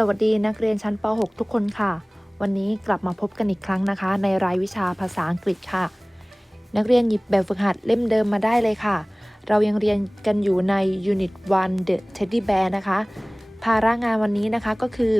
สวัสดีนักเรียนชั้นป .6 ทุกคนค่ะ วันนี้กลับมาพบกันอีกครั้งนะคะ ในรายวิชาภาษาอังกฤษค่ะ นักเรียนหยิบแบบฝึกหัดเล่มเดิมมาได้เลยค่ะ เรายังเรียนกันอยู่ใน Unit 1 The Teddy Bear นะคะ ภาระงานวันนี้นะคะก็คือ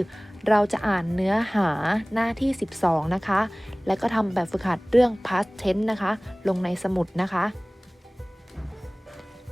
เราจะอ่านเนื้อหาหน้าที่ 12 นะคะ และก็ทำแบบฝึกหัดเรื่อง past tense นะคะ ลงในสมุดนะคะ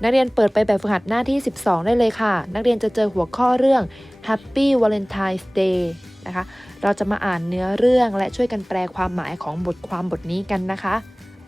นักเรียนเปิดไปแบบฝึกหัดหน้าที่ 12 ได้เลยค่ะ นักเรียนจะเจอหัวข้อเรื่อง Happy Valentine's Day นะคะ เราจะมาอ่านเนื้อเรื่องและช่วยกันแปลความหมายของบทความบทนี้กันนะคะ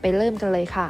ไปเริ่มกันเลยค่ะ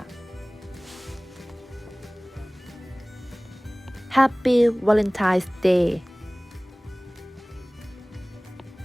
Happy Valentine's Day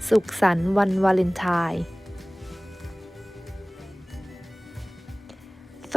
สุขสันต์วันวาเลนไทน์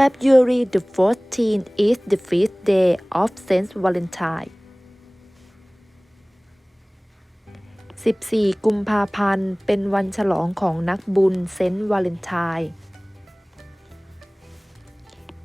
February the 14th is the feast day of Saint Valentine 14 กุมภาพันธ์ เป็นวันฉลองของนักบุญเซนต์วาเลนไทน์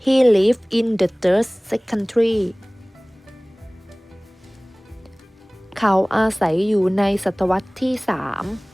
He lived in the third century เขาอาศัยอยู่ในศตวรรษที่ 3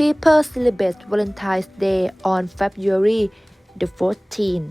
People celebrate Valentine's Day on February the 14th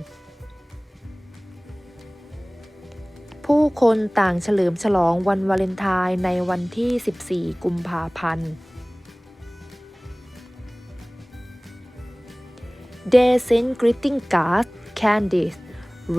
ผู้คนต่างเฉลิมฉลองวันวาเลนไทน์ในวันที่ 14 กุมภาพันธ์ They send greeting cards, candies,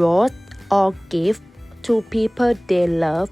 roses, or gifts to people they love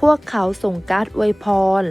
พวกเขาส่งการ์ดอวยพร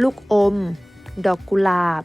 ลูกอม ดอกกุหลาบ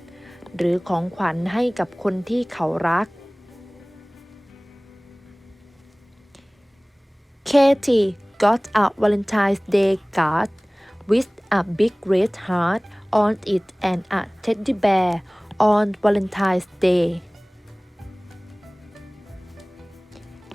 หรือของขวัญให้กับคนที่เขารัก Katie got a Valentine's Day card with a big red heart on it and a teddy bear on Valentine's Day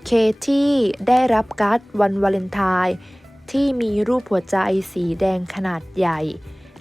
เคที่ได้รับการ์ดวันวาเลนไทน์ที่มีรูปหัวใจสีแดงขนาดใหญ่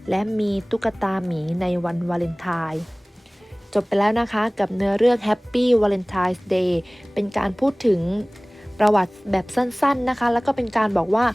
และมีตุ๊กตาหมีในวันวาเลนไทน์จบไปแล้วนะคะกับเนื้อเรื่อง Happy Valentine's Day เป็นการพูดถึงประวัติแบบสั้นๆนะคะ แล้วก็เป็นการบอกว่า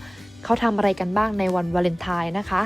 เขาทำอะไรกันบ้างในวันวาเลนไทน์นะคะ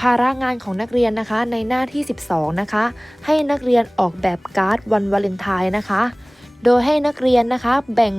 ภาระงานของนักเรียนนะคะในหน้าที่ 12 นะคะ ให้นักเรียนออกแบบการ์ดวันวาเลนไทน์นะคะ โดยให้นักเรียนนะคะแบ่ง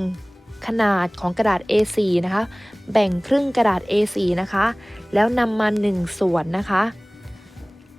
ขนาดของกระดาษ A4 นะคะ แบ่งครึ่งกระดาษ A4 นะคะ แล้วนำมา 1 ส่วนนะคะ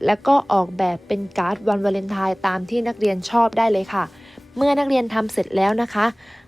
แล้วก็ออกแบบเป็นการ์ดวันวาเลนไทน์ตามที่นักเรียนชอบได้เลยค่ะ เมื่อนักเรียนทำเสร็จแล้วนะคะ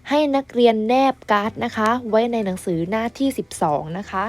ให้นักเรียนแนบการ์ดนะคะ ไว้ในหนังสือหน้าที่ 12 นะคะ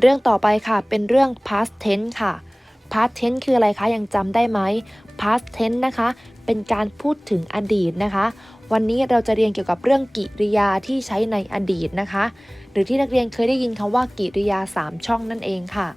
เรื่องต่อไปค่ะเป็นเรื่อง past tense ค่ะ past tense คืออะไรคะ ยังจำได้ไหม past tense นะคะ เป็นการพูดถึงอดีตนะคะ วันนี้เราจะเรียนเกี่ยวกับเรื่องกิริยาที่ใช้ในอดีตนะคะ หรือที่นักเรียนเคยได้ยินคำว่ากิริยา 3 ช่องนั่นเองค่ะ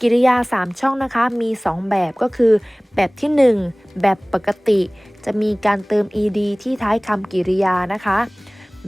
กิริยา 3 ช่องนะคะ มี 2 แบบก็คือ แบบที่ 1 แบบปกติ จะมีการเติม ed ที่ท้ายคำกิริยานะคะ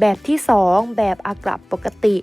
แบบที่ 2 แบบอากลับปกติ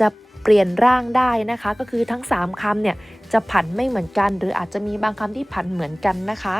จะ เปลี่ยนร่างได้นะคะ ก็คือทั้ง 3คำเนี่ยจะผันไม่เหมือนกัน หรืออาจจะมีบางคำที่ผันเหมือนกันนะคะ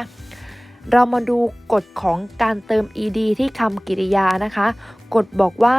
เรามาดูกฎของการเติม ed ที่คำกริยานะคะกฎบอกว่า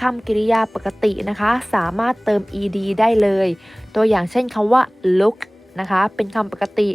คำกริยาปกตินะคะ สามารถเติม ed ได้เลย ตัวอย่างเช่นคำว่า look นะคะ เป็นคำปกติ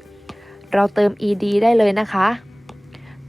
เราเติม ed ได้เลยนะคะ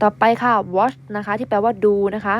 ต่อไปค่ะ watch นะคะ ที่แปลว่าดูนะคะ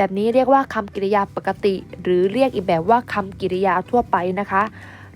แบบนี้เรียกว่าคำกริยาปกติ หรือเรียกอีกแบบว่าคำกริยาทั่วไปนะคะ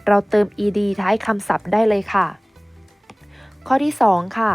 เราเติม ed ท้ายคำศัพท์ได้เลยค่ะ ข้อที่ 2 ค่ะ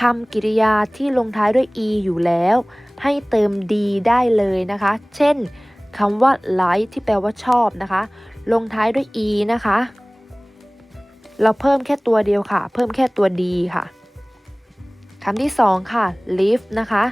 คำกริยาที่ลงท้ายด้วย e อยู่แล้ว ให้เติม d ได้เลยนะคะ เช่นคำว่า like ที่แปลว่าชอบนะคะ ลงท้ายด้วย e นะคะ เราเพิ่มแค่ตัวเดียวค่ะ เพิ่มแค่ตัว d ค่ะคำที่ 2 ค่ะ live นะคะ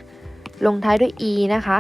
ลงท้ายด้วย e นะคะ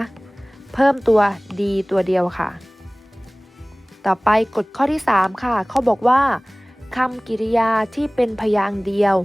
เพิ่มตัว d ตัวเดียวค่ะ ต่อไปกฎข้อที่ 3 ค่ะ เขาบอกว่าคำกริยาที่เป็นพยางค์เดียว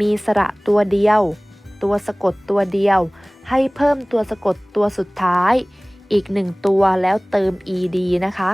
มีสระตัวเดียว ตัวสะกดตัวเดียว ให้เพิ่มตัวสะกดตัวสุดท้าย อีกหนึ่งตัวแล้วเติม ed นะคะ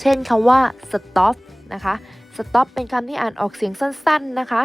เช่นคำว่า stop นะคะ stop เป็นคำที่อ่านออกเสียงสั้น ๆนะคะ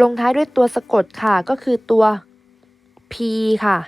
ลงท้ายด้วยตัวสะกดค่ะก็คือตัว p ค่ะ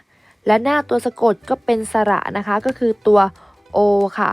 และหน้าตัวสะกดก็เป็นสระนะคะ ก็คือตัว O ค่ะ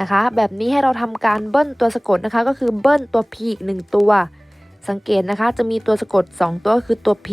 นะคะ แบบนี้ให้เราทำการเบิ้ลตัวสะกดนะคะ ก็คือเบิ้ลตัว P อีกหนึ่งตัว สังเกตนะคะ จะมีตัวสะกด 2 ตัวก็คือตัว P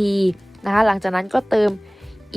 นะคะ หลังจากนั้นก็เติม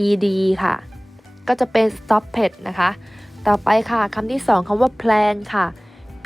ed ค่ะ ก็จะเป็น stop pet นะคะ ต่อไปค่ะคำที่ 2คำว่า plan ค่ะ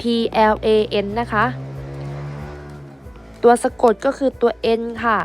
p l a n นะคะ ตัวสะกดก็คือตัว n ค่ะ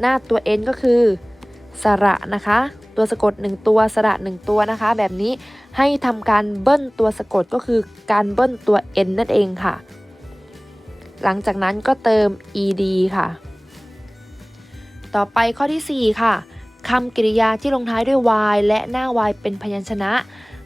หน้าตัว n ก็คือ สระนะคะ ตัวสะกด 1 ตัวสระ 1 ตัวนะคะ แบบนี้ให้ทำการเบิ้ลตัวสะกดก็คือการเบิ้ลตัว n นั่นเองค่ะ หลังจากนั้นก็เติม ed ค่ะ ต่อไปข้อที่ 4 ค่ะคำกริยาที่ลงท้ายด้วย y และหน้า y เป็นพยัญชนะ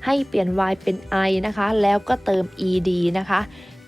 ให้เปลี่ยน y เป็น i นะคะ แล้วก็เติม ed นะคะ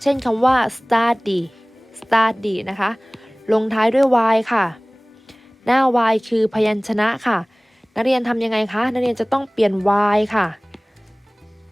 เช่นคำว่า study study นะคะ ลงท้ายด้วย y ค่ะ หน้า y คือพยัญชนะค่ะ นักเรียนทำยังไงคะ นักเรียนจะต้องเปลี่ยน y ค่ะ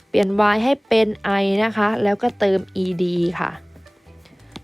เปลี่ยน y ให้เป็น i นะคะ แล้วก็เติม ed ค่ะ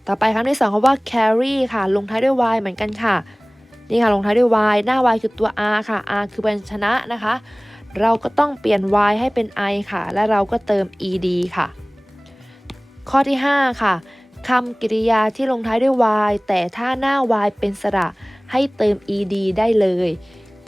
ต่อไปคำที่สองคำว่า carry ค่ะ ลงท้ายด้วย y เหมือนกันค่ะ นี่ค่ะ ลงท้ายด้วย y หน้า y คือตัว r ค่ะ r คือพยัญชนะนะคะ เราก็ต้องเปลี่ยน y ให้เป็น i ค่ะ และเราก็เติม ed ค่ะ ข้อที่ 5 ค่ะคำกริยาที่ลงท้ายด้วย y แต่ถ้าหน้า y เป็นสระให้เติม ed ได้เลย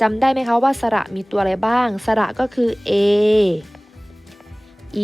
จำได้ไหมคะว่าสระมีตัวอะไรบ้าง สระก็คือ a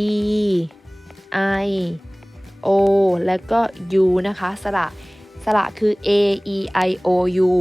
e i o แล้วก็ u นะคะ สระสระคือ a e i o u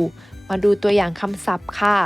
มาดูตัวอย่างคำศัพท์ค่ะ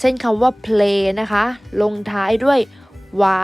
เช่นคำว่า play นะคะ ลงท้ายด้วย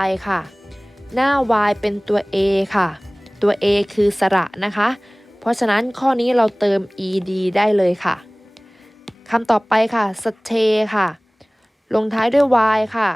y ค่ะ หน้า y เป็นตัว a ค่ะ ตัว a คือสระนะคะ เพราะฉะนั้นข้อนี้เราเติม ed ได้เลยค่ะ คำต่อไปค่ะ stay ค่ะ ลงท้ายด้วย y ค่ะ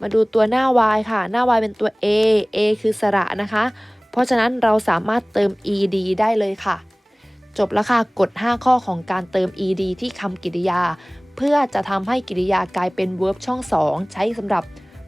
มาดูตัวหน้า y ค่ะ หน้า y เป็นตัว a a คือสระนะคะ เพราะฉะนั้นเราสามารถเติม ed ได้เลยค่ะ จบแล้วค่ะกฎ 5 ข้อของการเติม ed ที่คำกริยา เพื่อจะทำให้กริยากลายเป็น verb ช่อง 2 ใช้สำหรับ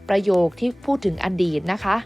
ประโยคที่พูดถึงอดีตนะคะ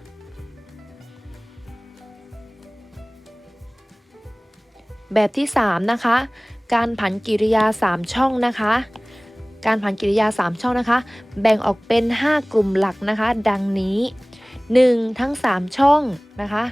แบบที่ 3 นะคะ การผันกิริยา 3 ช่องนะคะ การผันกิริยา 3 ช่องนะคะ แบ่งออกเป็น 5 กลุ่มหลักนะคะ ดังนี้ 1. ทั้ง 3 ช่องนะคะ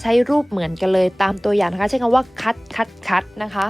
ใช้รูปเหมือนกันเลยตามตัวอย่างนะคะ ใช้คำว่าคัดคัดคัดนะคะ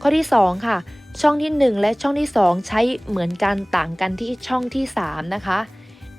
ข้อที่ 2 ค่ะช่องที่ 1 และช่องที่ 2 ใช้เหมือนกันต่างกันที่ช่องที่ 3 นะคะ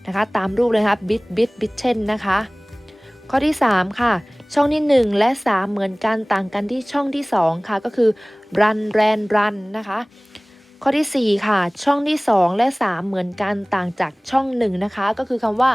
นะคะ ตามรูปเลยค่ะบิดบิดบิดเช่นนะคะ ข้อที่ 3 ค่ะ ช่องที่ 1 และ 3 เหมือนกันต่างกันที่ช่องที่ 2 ค่ะก็คือ run ran run นะคะ ข้อที่ 4 ค่ะ ช่องที่ 2 และ 3 เหมือนกันต่างจากช่อง 1 นะคะ ก็คือคำว่า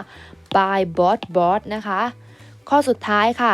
by bought bought นะคะ ข้อสุดท้ายค่ะ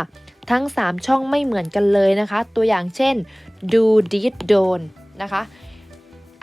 ทั้ง 3 ช่องไม่เหมือนกันเลยนะคะ ตัวอย่างเช่น do did don't นะคะ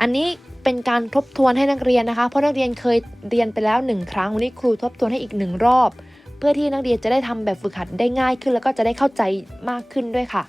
อันนี้เป็นการทบทวนให้นักเรียนนะคะ เพราะนักเรียนเคยเรียนไปแล้ว 1 ครั้งวันนี้ครูทบทวนให้อีก 1 รอบ เพื่อที่นักเรียนจะได้ทำแบบฝึกหัดได้ง่ายขึ้น แล้วก็จะได้เข้าใจมากขึ้นด้วยค่ะ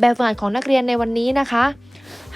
แบบฝึกหัดของนักเรียนในวันนี้นะคะ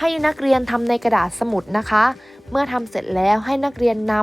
ให้นักเรียนทำในกระดาษสมุดนะคะ เมื่อทำเสร็จแล้วให้นักเรียนน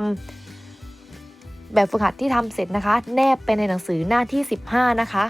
ำแบบฝึกหัดที่ทำเสร็จนะคะ แนบไปในหนังสือหน้าที่ 15 นะคะ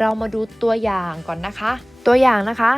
เรามาดูตัวอย่างก่อนนะคะ ตัวอย่างนะคะ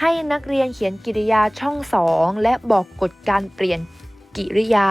ให้นักเรียนเขียนกิริยาช่อง 2 และบอกกฎการเปลี่ยนกิริยา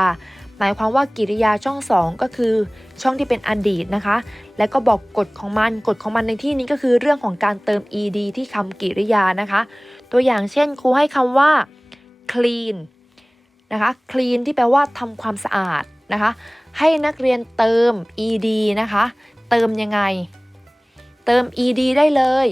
หมายความว่ากิริยาช่อง2ก็คือช่องที่เป็นอดีตนะคะ และก็บอกกฎของมันกฎของมันในที่นี้ก็คือเรื่องของการเติม ed ที่คำกิริยานะคะ ตัวอย่างเช่นครูให้คำว่า clean นะคะ clean ที่แปลว่าทำความสะอาดนะคะ ให้นักเรียนเติม ed นะคะ เติมยังไง เติม ed ได้เลย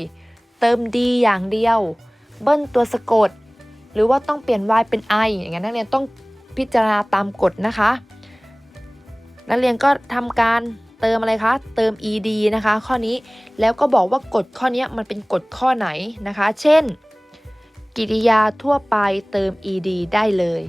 เติม d อย่างเดียว เบิ้ลตัวสะกด หรือว่าต้องเปลี่ยน y เป็น i อย่างนั้นนักเรียนต้อง พิจารณาตามกฎนะคะ นักเรียนก็ทำการเติมอะไรคะ เติม ed นะคะ ข้อนี้แล้วก็บอกว่ากฎข้อนี้มันเป็นกฎข้อไหนนะคะ เช่น กิริยาทั่วไปเติม ed ได้เลย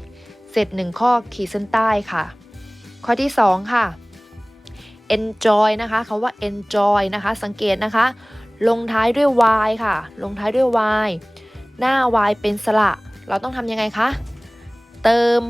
เสร็จหนึ่งข้อขีดเส้นใต้ค่ะ ข้อที่ 2 ค่ะ enjoy นะคะคำว่า enjoy นะคะ สังเกตนะคะ ลงท้ายด้วย y ค่ะ ลงท้ายด้วย y หน้า y เป็นสระ เราต้องทำยังไงคะ เติม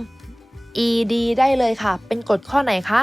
ed ได้เลยค่ะ เป็นกฎข้อไหนคะ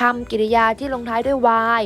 คำกริยาที่ลงท้ายด้วย y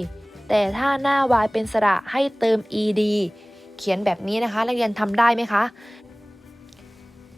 แต่ถ้าหน้า y เป็นสระให้เติม ed เขียนแบบนี้นะคะนักเรียนทำได้ไหมคะ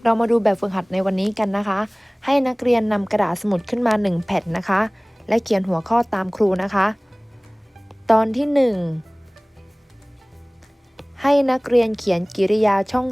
เรามาดูแบบฝึกหัดในวันนี้กันนะคะ ให้นักเรียนนำกระดาษสมุดขึ้นมา 1 แผ่นนะคะ และเขียนหัวข้อตามครูนะคะ ตอนที่ 1 ให้นักเรียนเขียนกิริยาช่อง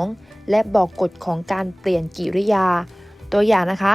2 และบอกกฎของการเปลี่ยนกิริยา ตัวอย่างนะคะ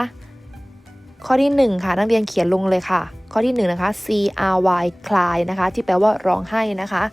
ข้อที่ 1 ค่ะ นักเรียนเขียนลงเลยค่ะ ข้อที่ 1 นะคะ C R Y cry นะคะ ที่แปลว่าร้องไห้นะคะ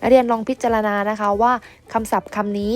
นักเรียนลองพิจารณานะคะว่าคำศัพท์คำนี้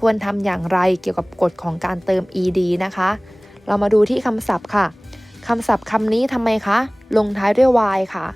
ควรทำอย่างไรเกี่ยวกับกฎของการเติม ed นะคะ เรามาดูที่คำศัพท์ค่ะคำศัพท์คำนี้ทำไมคะ ลงท้ายด้วย y ค่ะ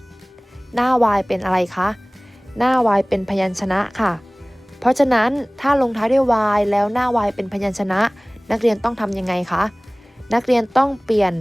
หน้า y เป็นอะไรคะ หน้า y เป็นพยัญชนะค่ะ เพราะฉะนั้นถ้าลงท้ายด้วย y แล้วหน้า y เป็นพยัญชนะ นักเรียนต้องทำยังไงคะ นักเรียนต้องเปลี่ยน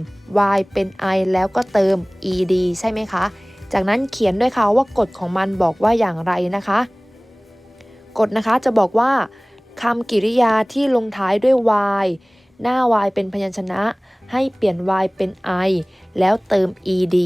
y เป็น i แล้วก็เติม ed ใช่ไหมคะ จากนั้นเขียนด้วยค่ะว่ากฎของมันบอกว่าอย่างไรนะคะ กฎนะคะจะบอกว่าคำกริยาที่ลงท้ายด้วย y หน้า y เป็นพยัญชนะ ให้เปลี่ยน y เป็น i แล้วเติม ed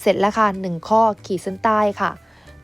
เสร็จแล้วค่ะ 1 ข้อขีดเส้นใต้ค่ะ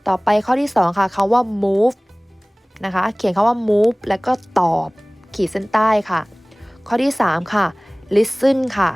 ต่อไปข้อที่ 2 ค่ะคำว่า move นะคะ เขียนคำว่า move แล้วก็ตอบ ขีดเส้นใต้ค่ะ ข้อที่ 3 ค่ะ listen ค่ะ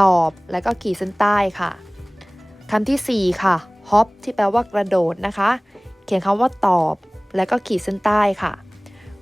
ตอบแล้วก็ขีดเส้นใต้ค่ะคำที่ 4 ค่ะ hop ที่แปลว่ากระโดดนะคะ เขียนคำว่าตอบแล้วก็ขีดเส้นใต้ค่ะ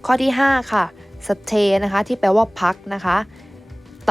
ข้อที่ 5 ค่ะ stay นะคะ ที่แปลว่าพักนะคะ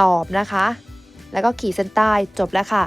ตอบนะคะ แล้วก็ขีดเส้นใต้จบแล้วค่ะ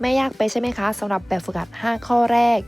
ไม่ยากไปใช่ไหมคะสำหรับแบบฝึกหัด 5 ข้อแรก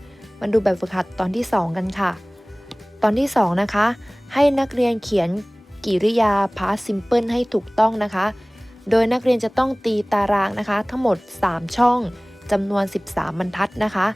มันดูแบบฝึกหัดตอนที่ 2 กันค่ะ ตอนที่ 2 นะคะ ให้นักเรียนเขียน กิริยา past simple ให้ถูกต้องนะคะ โดยนักเรียนจะต้องตีตารางนะคะ ทั้งหมด 3 ช่องจำนวน 13 บรรทัดนะคะ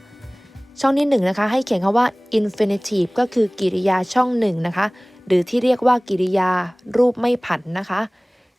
ช่องที่1นะคะให้เขียนคำว่า infinitive ก็คือกิริยาช่อง1นะคะ หรือที่เรียกว่ากิริยารูปไม่ผันนะคะ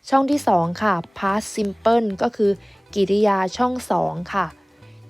ช่องที่ 2 ค่ะ past simple ก็คือ กิริยาช่อง 2 ค่ะ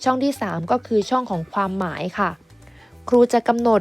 ช่องที่ 3 ก็คือช่องของความหมายค่ะ ครูจะกำหนด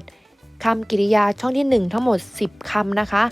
คำกริยาช่องที่ 1 ทั้งหมด 10คำนะคะ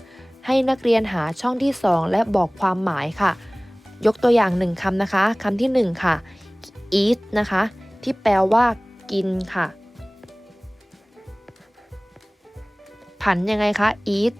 ให้นักเรียนหาช่องที่ 2 และบอกความหมายค่ะ ยกตัวอย่าง 1คำนะคะคำที่ 1 ค่ะ eat นะคะ ที่แปลว่า กินค่ะ ผันยังไงคะ eat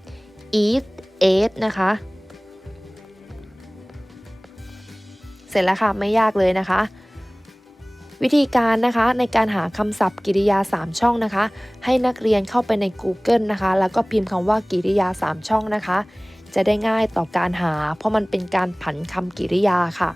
eat ate นะคะ เสร็จแล้วค่ะ ไม่ยากเลยนะคะ วิธีการนะคะในการหาคำศัพท์กิริยา 3 ช่องนะคะ ให้นักเรียนเข้าไปใน Google นะคะ แล้วก็พิมพ์คำว่ากิริยา 3 ช่องนะคะ จะได้ง่ายต่อการหา เพราะมันเป็นการผันคำกิริยาค่ะ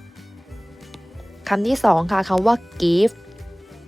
คำที่ 2 ค่ะคำว่า give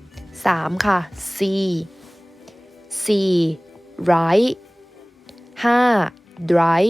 3 ค่ะ see see write 5 dry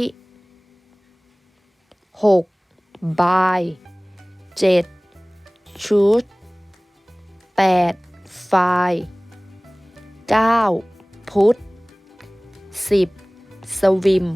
6 buy 7 choose 8 find 9 put 10 swim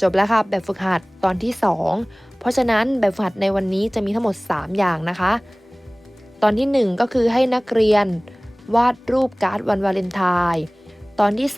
จบแล้วค่ะแบบฝึกหัดตอนที่ 2 เพราะฉะนั้นแบบฝึกหัดในวันนี้จะมีทั้งหมด 3 อย่างนะคะ ตอนที่ 1 ก็คือให้นักเรียนวาดรูปการ์ดวันวาเลนไทน์ ตอนที่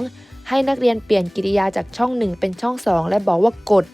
2 ให้นักเรียนเปลี่ยนกิริยาจากช่อง 1 เป็นช่อง 2 และบอกว่ากฎ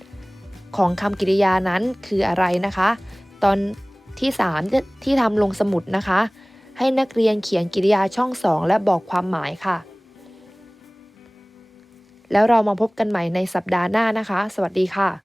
ของคำกริยานั้นคืออะไรนะคะ ตอน ที่ 3 ที่ทำลงสมุดนะคะ ให้นักเรียนเขียนกิริยาช่อง2และบอกความหมายค่ะ แล้วเรามาพบกันใหม่ในสัปดาห์หน้านะคะ สวัสดีค่ะ